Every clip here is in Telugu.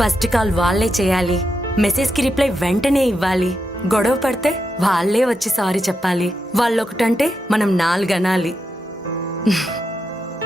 ఫస్ట్ కాల్ వాళ్ళే చేయాలి. మెసేజ్కి రిప్లై వెంటనే ఇవ్వాలి. గొడవ పడితే వాళ్ళే వచ్చి సారీ చెప్పాలి. వాళ్ళొకటంటే మనం నాలుగు అనాలి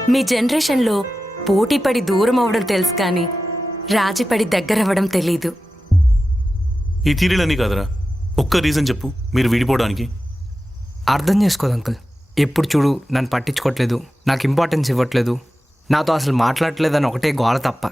మీ జనరేషన్లో పోటీ పడి దూరం అవడం తెలుసు కానీ రాజీపడి దగ్గర అవ్వడం తెలీదు. ఈ థీరీలన్నీ కాదురా. ఒక్క రీజన్ చెప్పు మీరు విడిపోవడానికి. అర్థం చేసుకోదు అంకుల్. ఎప్పుడు చూడు నన్ను పట్టించుకోవట్లేదు నాకు ఇంపార్టెన్స్ ఇవ్వట్లేదు. నాతో అసలు మాట్లాడట్లేదని ఒకటే గోల తప్ప.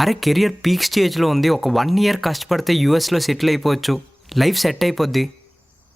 అరే కెరియర్ పీక్ స్టేజ్లో ఉంది. ఒక వన్ ఇయర్ కష్టపడితే యూఎస్లో సెటిల్ అయిపోవచ్చు. లైఫ్ సెట్ అయిపోద్ది.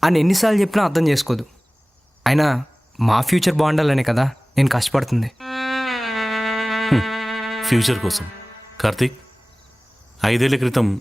అని ఎన్నిసార్లు చెప్పినా అర్థం చేసుకోదు. అయినా మా ఫ్యూచర్ బాగుండాలనే కదా నేను కష్టపడుతుంది. ఫ్యూచర్ కోసం. కార్తీక్ ఐదేళ్ళ క్రితం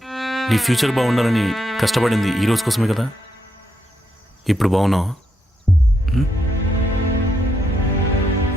నీ ఫ్యూచర్ బాగుండాలని కష్టపడింది ఈ రోజు కోసమే కదా? ఇప్పుడు బాగున్నావా?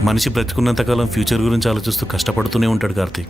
మనిషి బ్రతుకున్నంతకాలం ఫ్యూచర్ గురించి ఆలోచిస్తూ కష్టపడుతూనే ఉంటాడు కార్తీక్.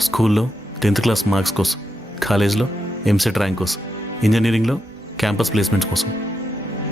స్కూల్లో టెన్త్ క్లాస్ మార్క్స్ కోసం కాలేజ్లో ఎంసెట్ ర్యాంక్ కోసం ఇంజనీరింగ్లో క్యాంపస్ ప్లేస్మెంట్స్ కోసం.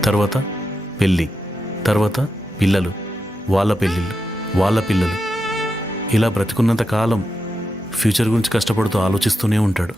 తర్వాత పెళ్ళి తర్వాత పిల్లలు వాళ్ళ పెళ్ళిళ్ళు వాళ్ళ పిల్లలు. ఇలా బ్రతికున్నంత కాలం ఫ్యూచర్ గురించి కష్టపడుతూ ఆలోచిస్తూనే ఉంటాడు.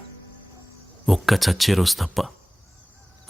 ఒక్క చచ్చే రోజు తప్ప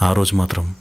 ఆ రోజు మాత్రం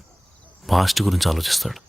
పాస్ట్ గురించి ఆలోచిస్తాడు.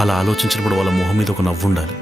అలా ఆలోచించినప్పుడు వాళ్ళ మొహం మీద ఒక నవ్వు ఉండాలి.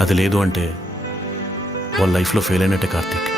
అది లేదు అంటే వాళ్ళ లైఫ్లో ఫెయిల్ అయినట్టే కార్తీక్.